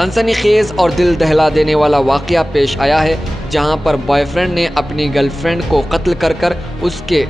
सनसनीखेज और दिल दहला देने वाला वाक़ पेश आया है, जहाँ पर बॉयफ्रेंड ने अपनी गर्लफ्रेंड को कत्ल कर कर उसके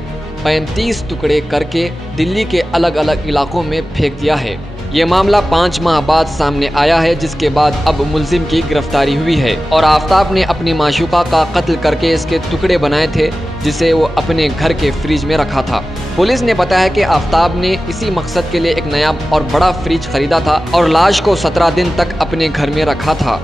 पैंतीस टुकड़े करके दिल्ली के अलग अलग इलाकों में फेंक दिया है। ये मामला पाँच माह बाद सामने आया है, जिसके बाद अब मुलजिम की गिरफ्तारी हुई है। और आफ्ताब ने अपनी माशुका का कत्ल करके इसके टुकड़े बनाए थे, जिसे वो अपने घर के फ्रिज में रखा था। पुलिस ने बताया कि आफ्ताब ने इसी मकसद के लिए एक नया और बड़ा फ्रिज खरीदा था और लाश को सत्रह दिन तक अपने घर में रखा था।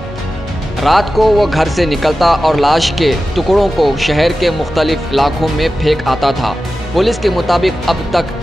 रात को वो घर से निकलता और लाश के टुकड़ों को शहर के मुख्तलिफ़ इलाकों में फेंक आता था। पुलिस के मुताबिक अब तक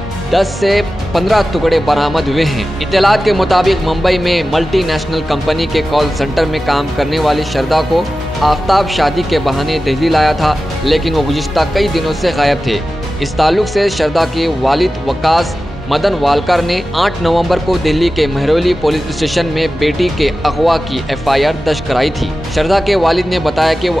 10 से 15 टुकड़े बरामद हुए हैं। इतलात के मुताबिक मुंबई में मल्टीनेशनल कंपनी के कॉल सेंटर में काम करने वाली शरदा को आफ्ताब शादी के बहाने दिल्ली लाया था, लेकिन वो गुजशत कई दिनों से गायब थे। इस ताल्लुक से शरदा के वालिद वकास मदन वालकर ने 8 नवंबर को दिल्ली के महरौली पुलिस स्टेशन में बेटी के अगवा की एफआईआर दर्ज कराई थी। शरदा के वालिद ने बताया कि वो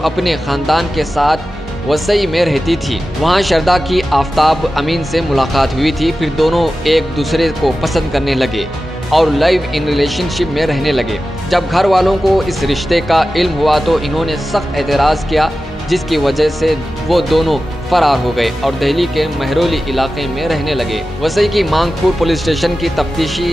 अपने खानदान के साथ वसई में रहती थी। वहाँ शरदा की आफ्ताब अमीन से मुलाकात हुई थी, फिर दोनों एक दूसरे को पसंद करने लगे और लाइव इन रिलेशनशिप में रहने लगे। जब घर वालों को इस रिश्ते का इल्म हुआ तो इन्होंने सख्त एतराज़ किया, जिसकी वजह से वो दोनों फरार हो गए और दिल्ली के महरोली इलाके में रहने लगे। वसई की मांगपुर पुलिस स्टेशन की तफ्तीशी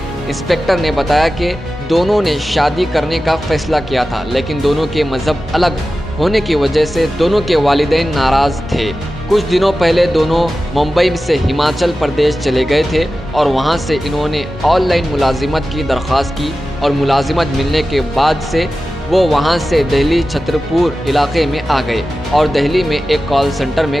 इंस्पेक्टर ने बताया कि दोनों ने शादी करने का फैसला किया था, लेकिन दोनों के मज़हब अलग होने की वजह से दोनों के वालिदेन नाराज़ थे। कुछ दिनों पहले दोनों मुंबई से हिमाचल प्रदेश चले गए थे और वहाँ से इन्होंने ऑनलाइन मुलाजिमत की दरख्वास्त की और मुलाजिमत मिलने के बाद से वो वहाँ से दिल्ली छतरपुर इलाके में आ गए और दिल्ली में एक कॉल सेंटर में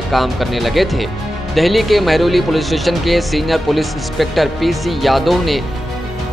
काम करने लगे थे। दिल्ली के महरोली पुलिस स्टेशन के senior police inspector P C Yadav ने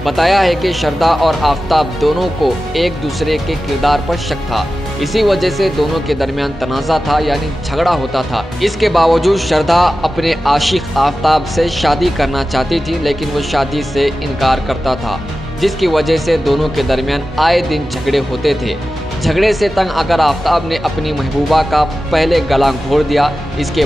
बताया है कि शरदा और आफ्ताब दोनों को एक दूसरे के किरदार पर शक था। इसी वजह से दोनों के दरमियान तनाज़ा था, यानी झगड़ा होता था। इसके बावजूद श्रद्धा अपने आशिक आफ्ताब से शादी करना चाहती थी, लेकिन वो शादी से इनकार करता था। जिसकी वजह से दोनों के दरमियान आए दिन झगड़े होते थे। झगड़े से तंग आकर आफ्ताब ने अपनी महबूबा का पहले गला घोड़ दिया। इसके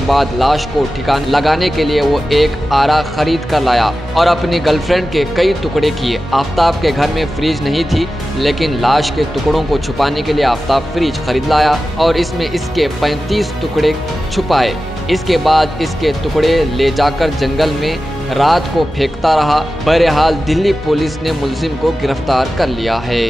बाद लाश को ठिकान लगाने के लिए वो एक आरा खरीद कर लाया और अपनी गर्लफ्रेंड के कई टुकड़े किए। आफ्ताब के घर में फ्रिज नहीं थी, लेकिन लाश के टुकड़ों को छुपाने के लिए आफ्ताब फ्रिज खरीद लाया और इसमें इसके 35 टुकड़े छुपाए। इसके बाद इसके टुकड़े ले जाकर जंगल में रात को फेंकता रहा। बहरहाल दिल्ली पुलिस ने मुलजिम को गिरफ़्तार कर लिया है।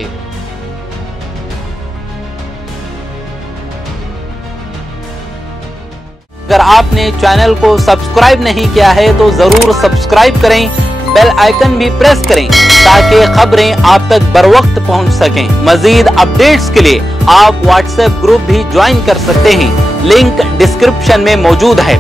अगर आपने चैनल को सब्सक्राइब नहीं किया है तो ज़रूर सब्सक्राइब करें, बेल आइकन भी प्रेस करें, ताकि खबरें आप तक बर वक्त पहुँच सकें। मजीद अपडेट्स के लिए आप व्हाट्सएप ग्रुप भी ज्वाइन कर सकते हैं। लिंक डिस्क्रिप्शन में मौजूद है।